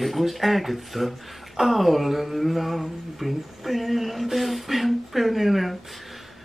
It was Agatha all along.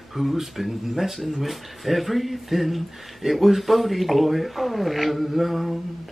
Who's been messing with everything? It was Bodie Boy all along.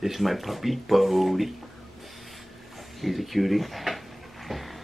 This is my puppy Bodie. He's a cutie.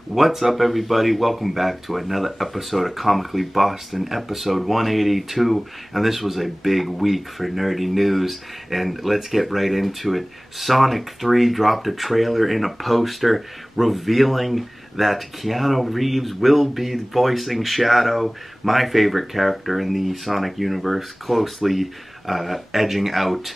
What's up, everybody? Welcome back to another episode of Comically Boston, episode 182. And this was a big week for nerdy news. And let's get right into it. Sonic 3 dropped a trailer and a poster revealing that Keanu Reeves will be voicing Shadow, my favorite character in the Sonic universe, closely uh, edging out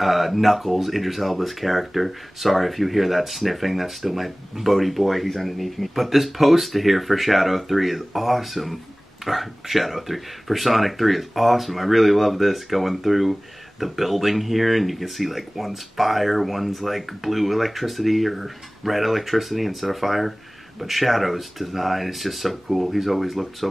uh, Knuckles, Idris Elba's character. Sorry if you hear that sniffing, that's still my Bodie boy, he's underneath me. But this poster here for Shadow 3 is awesome. Or Shadow 3, for Sonic 3 is awesome. I really love this going through the building here and you can see like one's fire, one's like blue electricity or red electricity instead of fire. But Shadow's design is just so cool. He's always looked so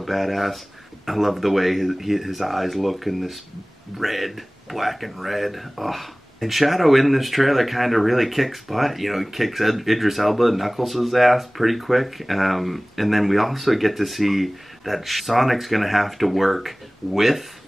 badass. I love the way his, his eyes look in this red, black and red. Oh, and Shadow in this trailer kind of really kicks butt. You know, he kicks Ed Idris Elba, Knuckles' ass pretty quick. Um, and then we also get to see that Sonic's going to have to work with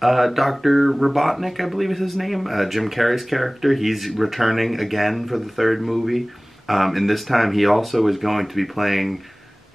uh, Dr. Robotnik, I believe is his name, uh, Jim Carrey's character. He's returning again for the third movie. Um, and this time he also is going to be playing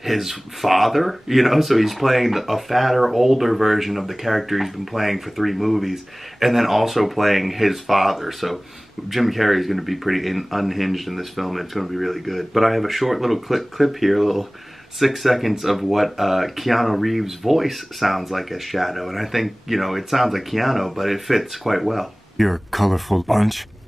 his father, you know, so he's playing a fatter, older version of the character he's been playing for three movies, and then also playing his father. So Jim Carrey is going to be pretty in, unhinged in this film, and it's going to be really good. But I have a short little clip, clip here, a little six seconds of what uh, Keanu Reeves' voice sounds like as Shadow, and I think, you know, it sounds like Keanu, but it fits quite well. You're a colorful bunch.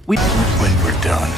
We when we're done,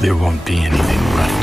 there won't be anything left.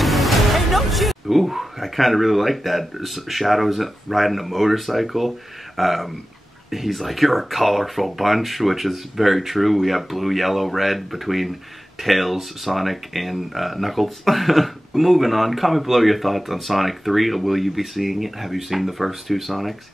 Ooh, I kind of really like that. Shadow's riding a motorcycle. Um, he's like, you're a colorful bunch, which is very true. We have blue, yellow, red between Tails, Sonic, and uh, Knuckles. Moving on, comment below your thoughts on Sonic 3. Will you be seeing it? Have you seen the first two Sonics?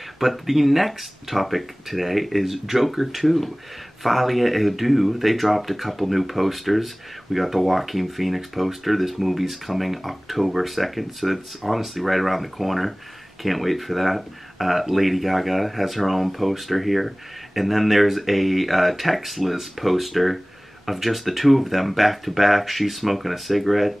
But the next topic today is Joker 2. Folie à Deux, they dropped a couple new posters. We got the Joaquin Phoenix poster. This movie's coming October 2nd, so it's honestly right around the corner. Can't wait for that. Uh, Lady Gaga has her own poster here. And then there's a uh, poster of just the two of them back to back. She's smoking a cigarette.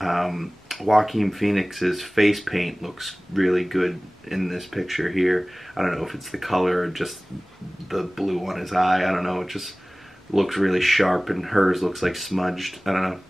Um, Joaquin Phoenix's face paint looks really good in this picture here. I don't know if it's the color or just the blue on his eye. I don't know. It just looks really sharp and hers looks like smudged. I don't know.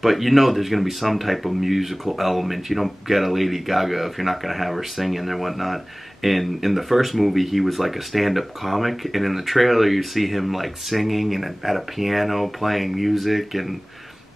But you know there's going to be some type of musical element. You don't get a Lady Gaga if you're not going to have her singing and whatnot. In in the first movie, he was like a stand-up comic, and in the trailer you see him like singing and at a piano playing music and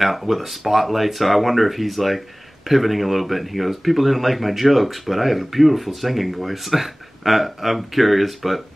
out with a spotlight. So I wonder if he's like pivoting a little bit and he goes, people didn't like my jokes, but I have a beautiful singing voice. uh, I'm curious, but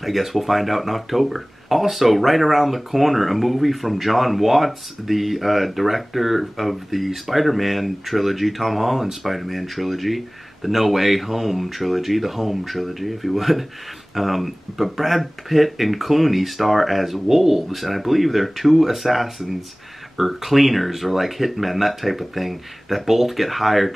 I guess we'll find out in October. Also, right around the corner, a movie from Jon Watts, the uh, director of the Spider-Man trilogy, Tom Holland Spider-Man trilogy, the No Way Home trilogy, the Home trilogy, if you would. Um, but Brad Pitt and Clooney star as wolves, and I believe they're two assassins or cleaners or like hitmen, that type of thing, that both get hired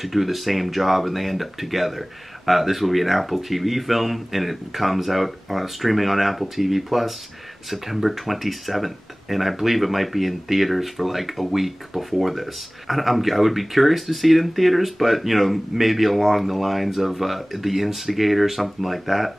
to do the same job and they end up together. Uh, this will be an Apple TV film and it comes out streaming on Apple TV Plus September 27th. And I believe it might be in theaters for like a week before this. I, I would be curious to see it in theaters, but you know, maybe along the lines of uh, The Instigator, something like that.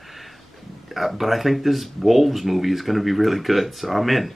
Uh, but I think this Wolves movie is going to be really good, so I'm in.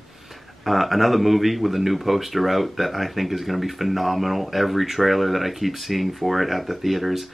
Uh, another movie with a new poster out that I think is going to be phenomenal. Every trailer that I keep seeing for it at the theaters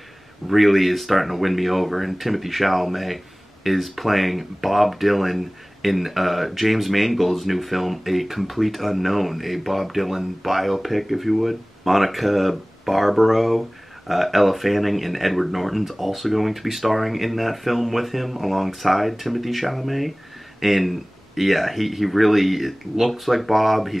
really is starting to win me over. And Timothée Chalamet is playing Bob Dylan in uh, James Mangold's new film, A Complete Unknown, a Bob Dylan biopic, if you would. Monica Barbaro, uh, Ella Fanning, and Edward Norton's also going to be starring in that film with him alongside Timothée Chalamet. And yeah, he, he really looks like Bob. He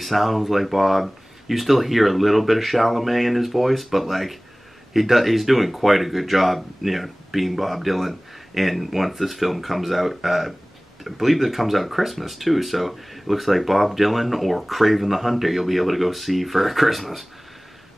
sounds like Bob. You still hear a little bit of Chalamet in his voice, but like he does, he's doing quite a good job, you know, being Bob Dylan. And once this film comes out, uh, I believe it comes out Christmas too. So it looks like Bob Dylan or Kraven the Hunter you'll be able to go see for Christmas.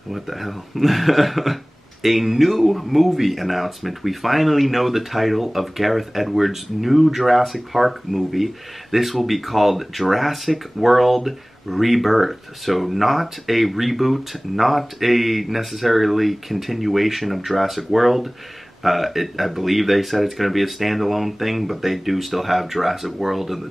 What the hell? a new movie announcement. We finally know the title of Gareth Edwards' new Jurassic Park movie. This will be called Jurassic World Rebirth. So not a reboot, not a necessarily continuation of Jurassic World. Uh, it, I believe they said it's going to be a standalone thing, but they do still have Jurassic World in the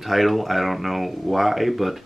title. I don't know why, but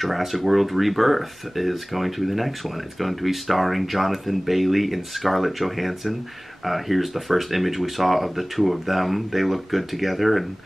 Jurassic World Rebirth is going to be the next one. It's going to be starring Jonathan Bailey and Scarlett Johansson. Uh, here's the first image we saw of the two of them. They look good together, and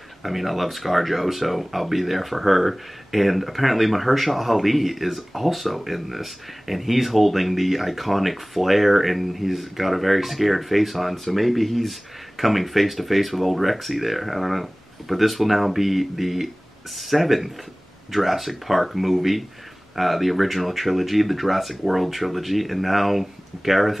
I mean, I love ScarJo, so I'll be there for her. And apparently, Mahershala Ali is also in this, and he's holding the iconic flare, and he's got a very scared face on. So maybe he's coming face to face with old Rexy there. I don't know. But this will now be the seventh Jurassic Park movie, uh, the original trilogy, the Jurassic World trilogy, and now Gareth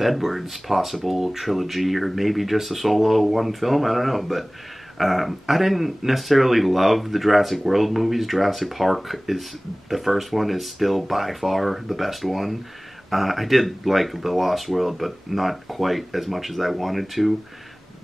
Edwards' possible trilogy, or maybe just a solo one film. I don't know, but um, I didn't necessarily love the Jurassic World movies. Jurassic Park is the first one is still by far the best one. Uh, I did like The Lost World, but not quite as much as I wanted to.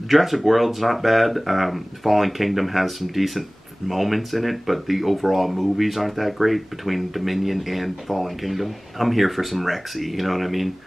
Jurassic World's not bad. Um, Fallen Kingdom has some decent moments in it, but the overall movies aren't that great between Dominion and Fallen Kingdom. I'm here for some Rexy, you know what I mean?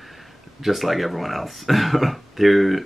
Just like everyone else. there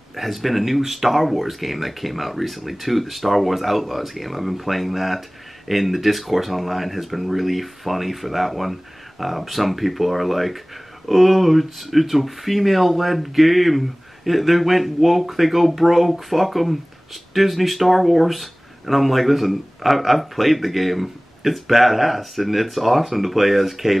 has been a new Star Wars game that came out recently too, the Star Wars Outlaws game. I've been playing that and the discourse online has been really funny for that one. Uh, some people are like, oh, it's, it's a female-led game. It, they went woke, they go broke, fuck them. Disney Star Wars. And I'm like, listen, I, I've played the game. It's badass, and it's awesome to play as Kay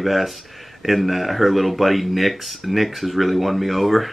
Vess and uh, her little buddy Nix. Nix has really won me over.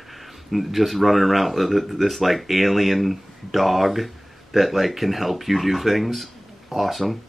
Just running around with this like alien dog that like can help you do things. Awesome.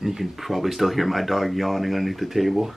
You can probably still hear my dog yawning underneath the table.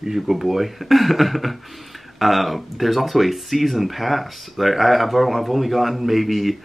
You good boy. uh, there's also a season pass. Like I, I've I've only gotten maybe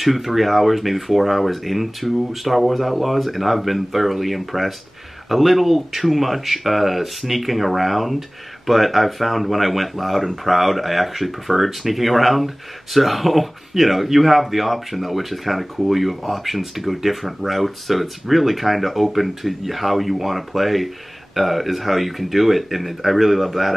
two, three hours, maybe four hours into Star Wars Outlaws, and I've been thoroughly impressed. A little too much uh, sneaking around, but I've found when I went loud and proud, I actually preferred sneaking around. So, you know, you have the option though, which is kind of cool. You have options to go different routes, so it's really kind of open to how you want to play, uh, is how you can do it. And it, I really love that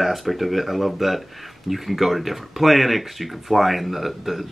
aspect of it. I love that you can go to different planets, you can fly in the, the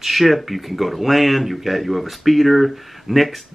ship, you can go to land, you get you have a speeder, Nix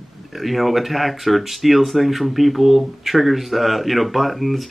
you know attacks or steals things from people, triggers uh, you know buttons.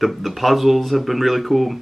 The the puzzles have been really cool.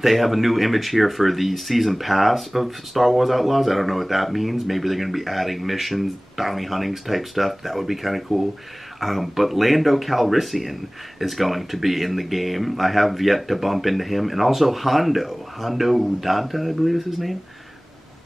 They have a new image here for the season pass of Star Wars Outlaws. I don't know what that means. Maybe they're going to be adding missions, bounty huntings type stuff. That would be kind of cool. Um, but Lando Calrissian is going to be in the game. I have yet to bump into him. And also Hondo. Hondo Udanta, I believe is his name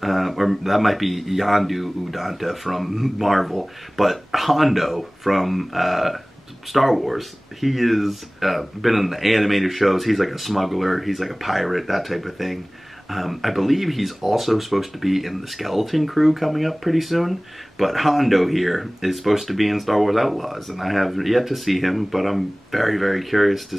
uh, or that might be Yondu Udonta from Marvel, but Hondo from uh, Star Wars. He has uh, been in the animated shows. He's like a smuggler. He's like a pirate, that type of thing. Um, I believe he's also supposed to be in the Skeleton Crew coming up pretty soon. But Hondo here is supposed to be in Star Wars Outlaws, and I have yet to see him, but I'm very, very curious to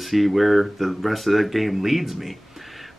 see where the rest of that game leads me.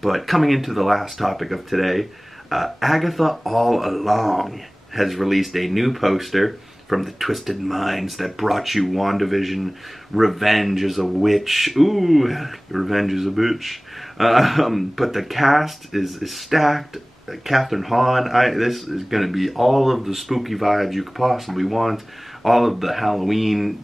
But coming into the last topic of today, uh, Agatha All Along has released a new poster from the twisted minds that brought you WandaVision. Revenge is a witch. Ooh, revenge is a bitch. Um, but the cast is, is stacked. Uh, Kathryn Hahn. I, this is going to be all of the spooky vibes you could possibly want. All of the Halloween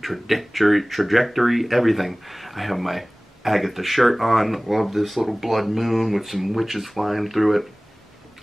trajectory, trajectory, everything. I have my Agatha shirt on. Love this little blood moon with some witches flying through it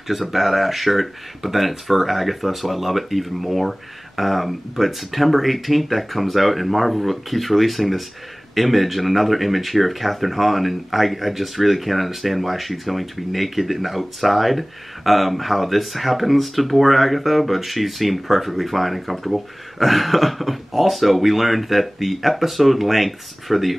just a badass shirt, but then it's for Agatha, so I love it even more. Um, but September 18th that comes out, and Marvel keeps releasing this image and another image here of Kathryn Hahn, and I, I just really can't understand why she's going to be naked and outside. Um, how this happens to poor Agatha, but she seemed perfectly fine and comfortable. also, we learned that the episode lengths for the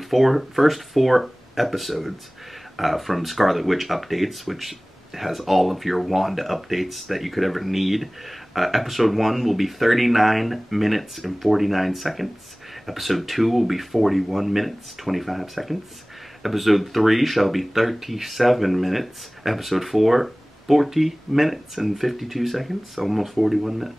four, first four episodes uh, from Scarlet Witch updates, which has all of your Wanda updates that you could ever need. Uh, episode 1 will be 39 minutes and 49 seconds. Episode 2 will be 41 minutes, 25 seconds. Episode 3 shall be 37 minutes. Episode 4, 40 minutes and 52 seconds, almost 41 minutes.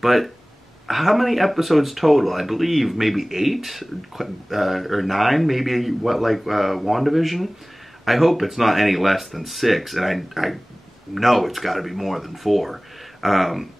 But how many episodes total? I believe maybe eight uh, or nine, maybe what like uh, WandaVision. I hope it's not any less than six, and I, I know it's got to be more than four. Um,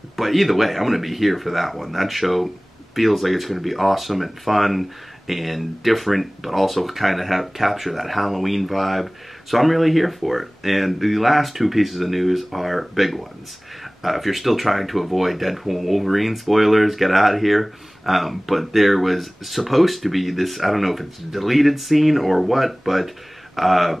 but either way, I'm going to be here for that one. That show feels like it's going to be awesome and fun and different, but also kind of have capture that Halloween vibe. So I'm really here for it. And the last two pieces of news are big ones. Uh, if you're still trying to avoid Deadpool and Wolverine spoilers, get out of here. Um, but there was supposed to be this, I don't know if it's a deleted scene or what, but uh,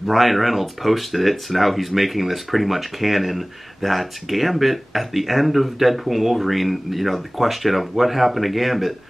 Ryan Reynolds posted it, so now he's making this pretty much canon that Gambit, at the end of Deadpool and Wolverine, you know, the question of what happened to Gambit,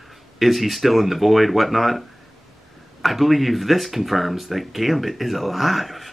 is he still in the void, whatnot? I believe this confirms that Gambit is alive.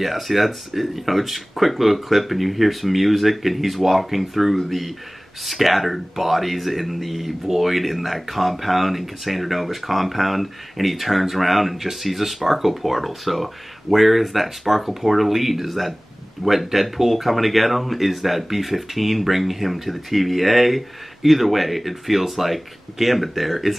Yeah, see, that's, eh, you know, it's a quick little clip and you hear some music and he's walking through the scattered bodies in the void in that compound, in Cassandra Nova's compound, and he turns around and just sees a sparkle portal. So where is that sparkle portal lead? Is that what Deadpool coming to get him? Is that B-15 bringing him to the TVA? Either way, it feels like Gambit there is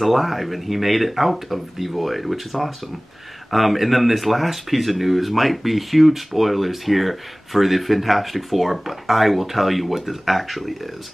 alive and he made it out of the void, which is awesome. Um, and then this last piece of news might be huge spoilers here for the Fantastic Four, but I will tell you what this actually is.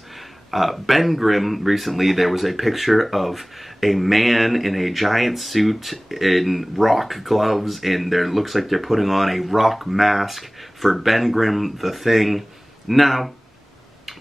Uh, ben Grimm, recently there was a picture of a man in a giant suit in rock gloves and there looks like they're putting on a rock mask for Ben Grimm the Thing. Now,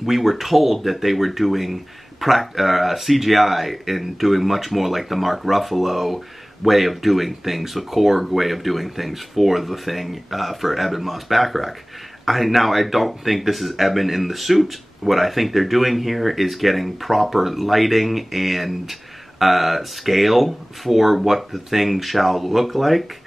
we were told that they were doing uh, CGI and doing much more like the Mark Ruffalo way of doing things, the Korg way of doing things for the thing uh, for Eben Moss-Bachrach. I now I don't think this is Eben in the suit. What I think they're doing here is getting proper lighting and uh, scale for what the thing shall look like.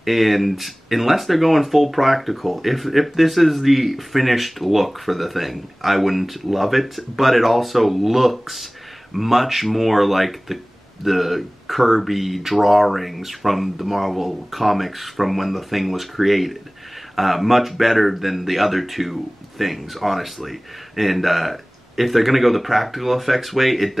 And unless they're going full practical, if, if this is the finished look for the thing, I wouldn't love it. But it also looks much more like the the Kirby drawings from the Marvel comics from when the thing was created. Uh, much better than the other two things, honestly. And uh, if they're gonna go the practical effects way, it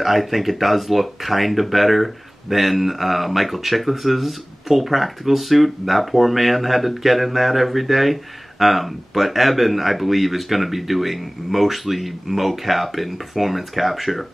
I think it does look kind of better than uh, Michael Chiklis's full practical suit. That poor man had to get in that every day. Um, but Eben, I believe, is going to be doing mostly mocap and performance capture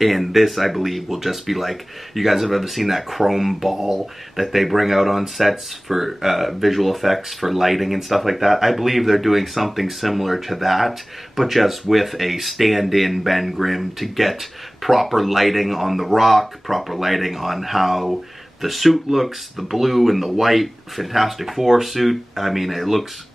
and this I believe will just be like you guys have ever seen that chrome ball that they bring out on sets for uh, visual effects for lighting and stuff like that? I believe they're doing something similar to that but just with a stand-in Ben Grimm to get proper lighting on the rock proper lighting on how the suit looks the blue and the white Fantastic Four suit. I mean it looks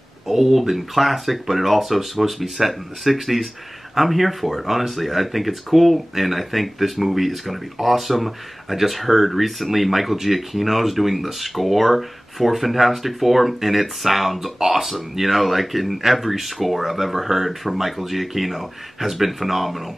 old and classic but it also is supposed to be set in the 60s I'm here for it, honestly. I think it's cool, and I think this movie is going to be awesome. I just heard recently Michael Giacchino is doing the score for Fantastic Four, and it sounds awesome. You know, like in every score I've ever heard from Michael Giacchino has been phenomenal.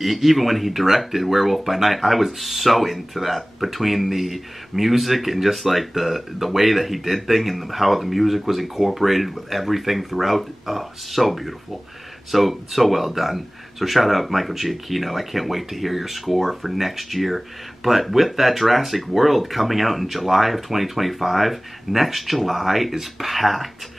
Even when he directed Werewolf by Night, I was so into that. Between the music and just like the the way that he did thing and the, how the music was incorporated with everything throughout, oh, so beautiful. So, so well done. So shout out Michael Giacchino. I can't wait to hear your score for next year. But with that Jurassic World coming out in July of 2025, next July is packed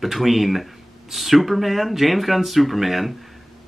between Superman, James Gunn's Superman,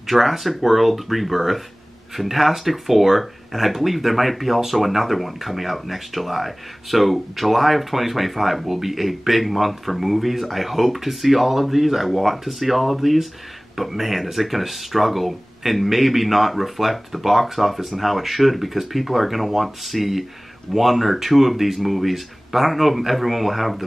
Jurassic World Rebirth, Fantastic Four, and I believe there might be also another one coming out next July. So July of 2025 will be a big month for movies. I hope to see all of these. I want to see all of these. But man, is it going to struggle and maybe not reflect the box office and how it should because people are going to want to see one or two of these movies, but I don't know if everyone will have the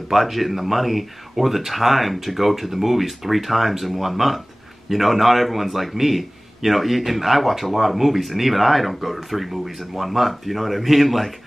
budget and the money or the time to go to the movies three times in one month. You know, not everyone's like me. You know, and I watch a lot of movies, and even I don't go to three movies in one month. You know what I mean? Like,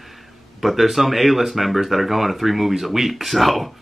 but there's some A-list members that are going to three movies a week. So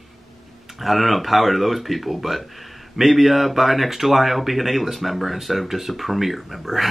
I don't know, power to those people, but maybe uh, by next July I'll be an A-list member instead of just a premiere member.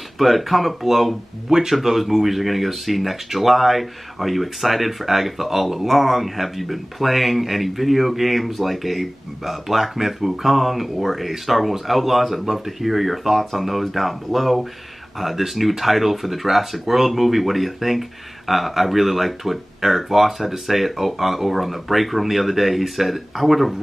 but comment below which of those movies you're going to go see next July. Are you excited for Agatha All Along? Have you been playing any video games like a uh, Black Myth Wukong or a Star Wars Outlaws? I'd love to hear your thoughts on those down below. Uh, this new title for the Jurassic World movie, what do you think? Uh, I really liked what Eric Voss had to say it over on the break room the other day. He said, I would have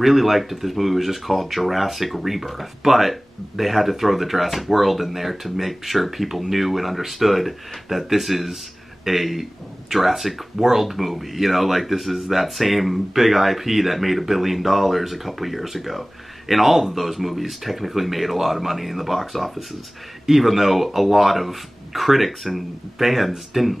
really liked if this movie was just called Jurassic Rebirth. But they had to throw the Jurassic World in there to make sure people knew and understood that this is a Jurassic World movie. You know, like this is that same big IP that made a billion dollars a couple years ago. And all of those movies technically made a lot of money in the box offices, even though a lot of critics and fans didn't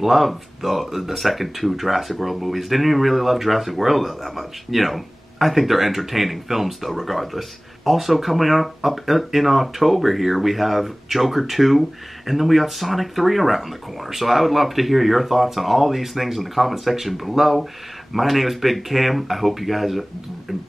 love the the second two Jurassic World movies. Didn't even really love Jurassic World though that much. You know, I think they're entertaining films though regardless. Also coming up, up in October here, we have Joker 2, and then we got Sonic 3 around the corner. So I would love to hear your thoughts on all these things in the comment section below. My name is Bigg Cam. I hope you guys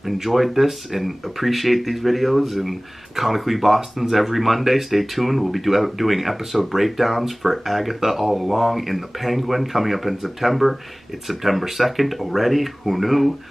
enjoyed this and appreciate these videos. And Comically Boston's every Monday. Stay tuned. We'll be do doing episode breakdowns for Agatha All Along in The Penguin coming up in September. It's September 2nd already. Who knew?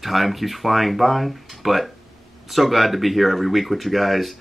Time keeps flying by. But so glad to be here every week with you guys.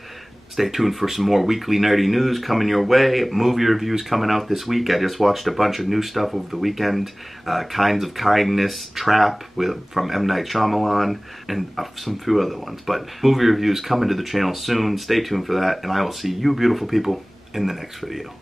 Stay tuned for some more weekly nerdy news coming your way. Movie reviews coming out this week. I just watched a bunch of new stuff over the weekend. Uh, Kinds of Kindness, Trap with from M. Night Shyamalan, and uh, some few other ones. But movie reviews coming to the channel soon. Stay tuned for that, and I will see you beautiful people in the next video.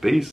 Peace.